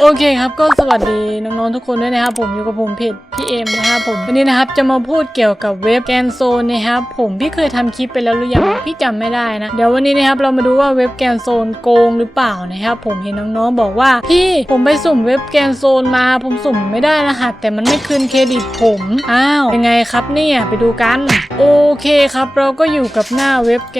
โอเคครับก็สวัสดีน้องๆทุกคนด้วยนะครับผมอยู่กับผมเพจพี่เอ็มนะครับผมวันนี้นะครับจะมาพูดเกี่ยวกับเว็บแกนโซนนะครับผมพี่เคยทำคลิปไปแล้วหรือยังพี่จำไม่ได้นะเดี๋ยววันนี้นะครับเรามาดูว่าเว็บแกนโซนโกงหรือเปล่านะครับผมเห็นน้องๆบอกว่าพี่ผมไปสุ่มเว็บแกนโซนมาผมสุ่มไม่ได้รหัส แต่มันไม่คืนเครดิตผมอ้าวยังไงครับเนี่ยไปดูกันโอเคครับ เราก็อยู่กับหน้าเว็บแก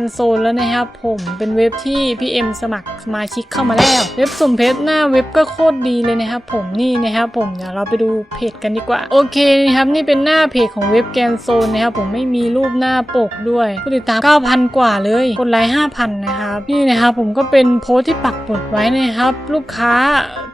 นโซนแล้วนะครับผมเป็นเว็บที่พี่เอ็มสมัครสมาชิกเข้ามาแล้ว เว็บสุ่มเพชรหน้าเว็บก็โคตรดีเลยนะครับผมนี่นะครับผมเดี๋ยวเราไปดูเพจกันดีกว่า โอเคนะครับนี่เป็นหน้าเพจของเว็บแกนโซนนะครับผมไม่มีรูปหน้าปกด้วยผู้ติดตาม 9,000 กว่าเลยกดไลค์5,000 นะครับนี่นะครับผมก็เป็นโพสที่ปักหมุดไว้นะครับ ลูกค้า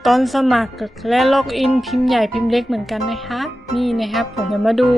ตอนสมัครและล็อกอินพิมพ์ใหญ่พิมพ์เล็กเหมือนกันนะครับนี่นะครับผมเดี๋ยวมาดู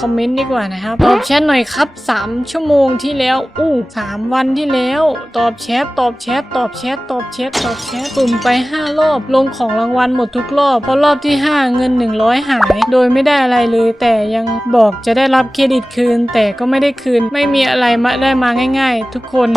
คอมเมนต์ดีกว่านะครับตอบแชทหน่อยครับ 3 ชั่วโมงที่แล้วอู้3วันที่แล้ว ตอบแชทตอบแชทตอบแชทตอบแชทตอบแชทสุ่มไป 5 รอบ ลงของรางวัลหมดทุกรอบเพราะรอบที่ 5 เงิน 100 หาย โดยไม่ได้อะไรเลย แต่ยังบอกจะได้รับเครดิตคืน แต่ก็ไม่ได้คืน ไม่มีอะไรมาได้มาง่าย ๆ ทุกคน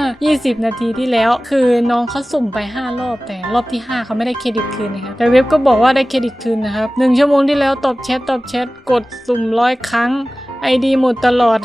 20 นาทีที่แล้ว คือน้องเขาสุ่มไป 5 รอบ แต่รอบที่ 5เขาไม่ได้เครดิตคืนนะครับแต่เว็บก็บอกว่าได้เครดิตคืนนะครับหนึ่งชั่วโมงที่แล้วตอบแชทตอบแชทกดสุ่มร้อยครั้ง ไอดีหมดตลอด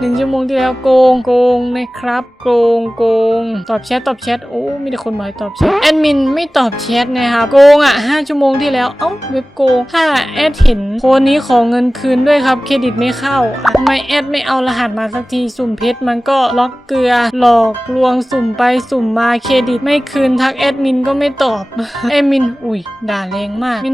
หนึ่งชั่วโมงที่แล้วโกงโกงนะครับ โกงโกงตอบแชทตอบแชทโอ้มีแต่คนบอกให้ตอบแชทแอดมินไม่ตอบแชทนะครับโกงอะห้าชั่วโมงที่แล้วเอ้าเว็บโกงถ้าแอดเห็นโคนนี้ขอเงินคืนด้วยครับเครดิตไม่เข้าทำไมแอดไม่เอารหัสมาสักทีสุ่มเพชรมันก็ล็อกเกลือหลอกลวงสุ่มไปสุ่มมาเครดิตไม่คืนทักแอดมินก็ไม่ตอบแอดมินอุ้ยด่าแรงมาก ไม่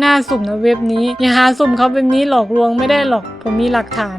น่าสุ่มนะเว็บนี้อย่าหาสุ่มเขาเว็บนี้หลอกลวงไม่ได้หรอกผมมีหลักฐาน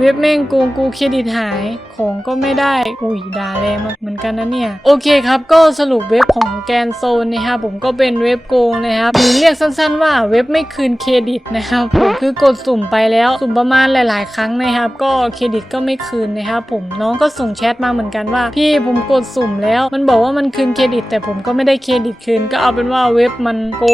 เว็บแม่งโกงกูเครดิตหายของก็ไม่ได้ อุ้ยด่าแรงมากเหมือนกันนะเนี่ย โอเคครับ ก็สรุปเว็บของแกนโซนนะครับผมก็เป็นเว็บโกงนะครับหรือเรียกสั้นๆ ว่าเว็บไม่คืนเครดิตนะครับผมคือกดสุ่มไปแล้วสุ่มประมาณหลาย ๆ ครั้งนะครับ ก็เครดิตก็ไม่คืนนะครับผมน้องก็ส่งแชทมาเหมือนกันว่า พี่ผมกดสุ่มแล้ว มันบอกว่ามันคืนเครดิต แต่ผมก็ไม่ได้เครดิตคืน ก็เอาเป็นว่าเว็บมันโก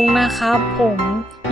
งนะครับผม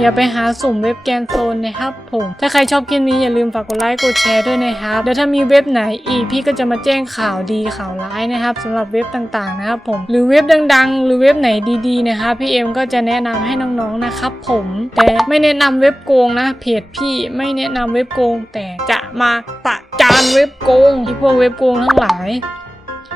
อย่าไปหาสุ่มเว็บแกนโซนนะครับผม ถ้าใครชอบคลิปนี้อย่าลืมฝากกดไลค์กดแชร์ด้วยนะครับเดี๋ยวถ้ามีเว็บไหนอีกพี่ก็จะมาแจ้งข่าวดีข่าวร้ายนะครับสำหรับเว็บต่างๆนะครับผมหรือเว็บดังๆ หรือเว็บไหนดีๆนะครับพี่เอ็มก็จะแนะนำให้น้องๆนะครับผมแต่ไม่แนะนำเว็บโกงนะเพจพี่ไม่แนะนำเว็บโกง แต่จะมาประจานเว็บโกงที่พวกเว็บโกงทั้งหลาย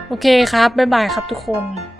โอเคครับบ๊ายบายครับทุกคน